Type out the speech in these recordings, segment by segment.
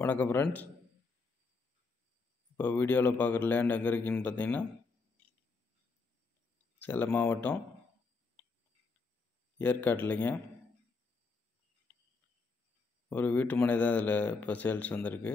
வணக்கம் ஃப்ரெண்ட்ஸ் இப்போ வீடியோவில் பார்க்குற லேண்ட் எங்கே இருக்குன்னு பார்த்தீங்கன்னா சேலம் மாவட்டம் ஏற்காட்டில்ங்க. ஒரு வீட்டு மனை தான் இதில் இப்போ சேல்ஸ் வந்திருக்கு.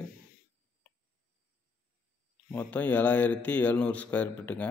மொத்தம் ஏழாயிரத்தி எழுநூறு ஸ்கொயர் ஃபீட்டுங்க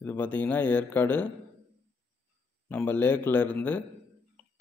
இது பார்த்திங்கன்னா ஏற்காடு நம்ம லேக்கில் இருந்து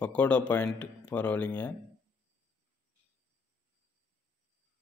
பக்கோடா பாயிண்ட் போகிற வழிங்க.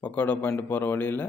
பக்கோடா பாயிண்ட் போகிற வழியில்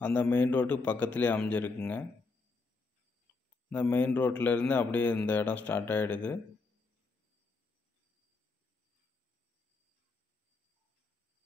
அந்த மெயின் ரோட்டுக்கு பக்கத்துலேயே அமைஞ்சிருக்குங்க. இந்த மெயின் ரோட்டிலேருந்து அப்படியே இந்த இடம் ஸ்டார்ட் ஆகிடுது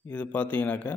இது பார்த்தீங்கன்னாக்கா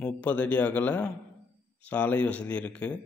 முப்பது அடி அகல சாலை வசதி இருக்குது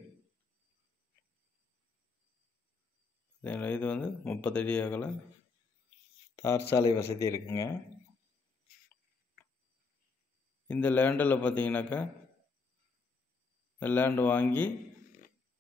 இது வந்து முப்பத்தடி அகல தார் சாலை வசதி இருக்குங்க. இந்த லேண்டில் பார்த்தீங்கன்னாக்கா இந்த லேண்டு வாங்கி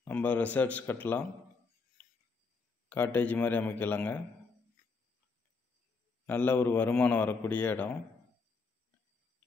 நம்ம ரிசார்ட்ஸ் கட்டலாம். காட்டேஜ் மாதிரி அமைக்கலாங்க. நல்ல ஒரு வருமானம் வரக்கூடிய இடம்.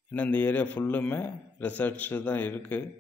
ஏன்னா இந்த ஏரியா ஃபுல்லுமே ரிசார்ட்ஸு தான் இருக்குது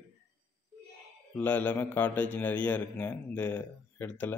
ஃபுல்லாக எல்லாமே காட்டேஜ் நிறையா இருக்குங்க இந்த இடத்துல.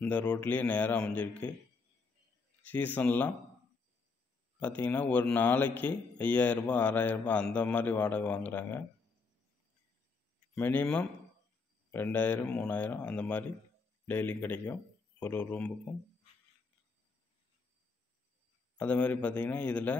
இந்த ரோட்லேயே நேராக அமைஞ்சிருக்கு. சீசன்லாம் பார்த்திங்கன்னா ஒரு நாளைக்கு ஐயாயிரரூபா ஆறாயிரரூபா அந்த மாதிரி வாடகை வாங்குகிறாங்க மினிமம் ரெண்டாயிரம் மூணாயிரம் அந்த மாதிரி டெய்லியும் கிடைக்கும் ஒரு ஒரு ரூமுக்கும் அதே மாதிரி பார்த்திங்கன்னா இதில்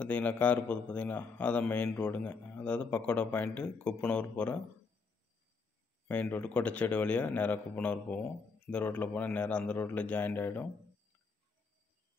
பார்த்திங்கன்னா கார் போது பார்த்திங்கன்னா அதான் மெயின் ரோடுங்க அதாவது பக்கோடா பாயிண்ட்டு குப்பனூர் போகிற மெயின் ரோடு கொட்டச்சேடு வழியாக நேராக குப்பனூர் போவோம். இந்த ரோட்டில் போனால் நேராக அந்த ரோட்டில் ஜாயிண்ட் ஆகிடும்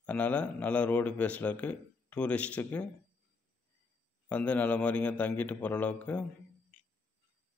அதனால் நல்லா ரோடு பேஸில் இருக்குது டூரிஸ்ட்டுக்கு வந்து நல்ல மாதிரிங்க தங்கிட்டு போகிற அளவுக்கு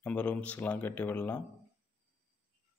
நம்ம ரூம்ஸ்லாம் கட்டி விடலாம்.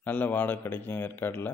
நல்ல வாடகை கிடைக்கும் ஏற்காடில்.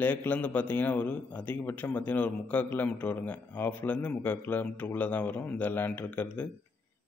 லேக்லேருந்து பார்த்தீங்கன்னா ஒரு அதிகபட்சம் பார்த்திங்கன்னா ஒரு முக்கால் கிலோமீட்டர் வருங்க. ஆஃப்லேருந்து முக்கால் கிலோமீட்டருக்குள்ளே தான் வரும். இந்த லேண்ட் இருக்கிறது.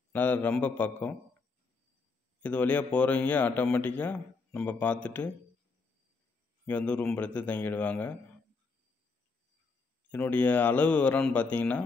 அதனால் ரொம்ப பக்கம். இது வழியாக போகிறவங்க ஆட்டோமேட்டிக்காக நம்ம பார்த்துட்டு இங்கே வந்து ரூம் எடுத்து தங்கிடுவாங்க. இதனுடைய அளவு விவரம்னு பார்த்தீங்கன்னா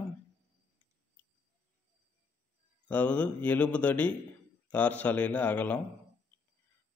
அதாவது எழுபது அடி தார் சாலையில் அகலம்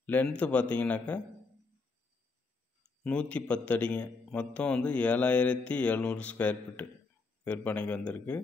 லென்த்து பார்த்தீங்கன்னாக்கா நூற்றி பத்து அடிங்க. மொத்தம் வந்து ஏழாயிரத்தி எழுநூறு ஸ்கொயர் ஃபீட்டு விற்பனைக்கு வந்திருக்கு.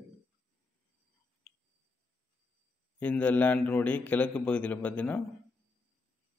இந்த லேண்டினுடைய கிழக்கு பகுதியில் பார்த்திங்கன்னா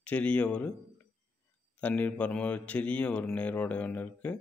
சிறிய ஒரு தண்ணீர் பரம சிறிய ஒரு நீரோடை ஒன்று இருக்குது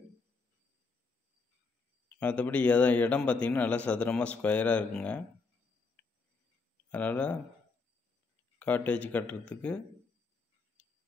மற்றபடி எத இடம் பார்த்திங்கன்னா நல்லா சதுரமாக ஸ்கொயராக இருக்குங்க. அதனால் காட்டேஜ் கட்டுறதுக்கு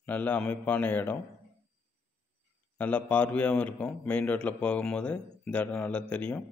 நல்ல அமைப்பான இடம். நல்லா பார்வையாகவும் இருக்கும். மெயின் ரோட்டில் போகும்போது இந்த இடம் நல்லா தெரியும்.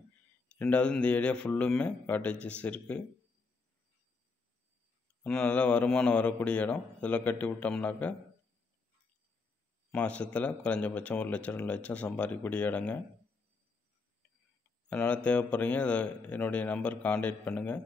ரெண்டாவது இந்த ஏரியா ஃபுல்லுமே காட்டேஜஸ் இருக்குது ஆனால் நல்லா வருமானம் வரக்கூடிய இடம். இதில் கட்டி விட்டோம்னாக்கா மாதத்தில் குறைஞ்சபட்சம் ஒரு லட்சம் ரெண்டு லட்சம் சம்பாதிக்கக்கூடிய இடங்க. அதனால் தேவைப்படுறீங்க அதை என்னுடைய நம்பர் காண்டாக்ட் பண்ணுங்கள்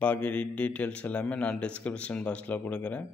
பாக்கி டீட்டெயில்ஸ் எல்லாமே நான் டிஸ்கிரிப்ஷன் பாக்ஸில் கொடுக்குறேன்.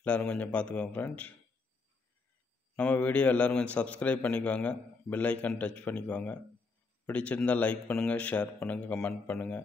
எல்லோரும் கொஞ்சம் பார்த்துக்கோங்க ஃப்ரெண்ட்ஸ் நம்ம வீடியோ எல்லோரும் கொஞ்சம் சப்ஸ்கிரைப் பண்ணிக்கோங்க. பெல்லைக்கான் டச் பண்ணிக்கோங்க. பிடிச்சிருந்தால் லைக் பண்ணுங்கள் ஷேர் பண்ணுங்கள் கமெண்ட் பண்ணுங்கள்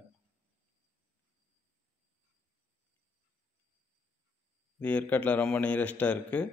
இது ஏற்காட்டில் ரொம்ப நியரஸ்ட்டாக இருக்குது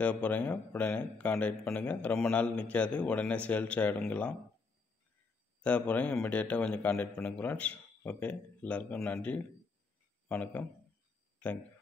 தேவைப்படுறீங்க உடனே காண்டாக்ட் பண்ணுங்கள் ரொம்ப நாள் நிற்காது உடனே சேல்ஸ் ஆகிடுங்கலாம் தேவைப்படுறீங்க இம்மிடியேட்டாக கொஞ்சம் காண்டாக்ட் பண்ணுங்க. Friends okay. எல்லாருக்கும் நன்றி. வணக்கம். தேங்க்யூ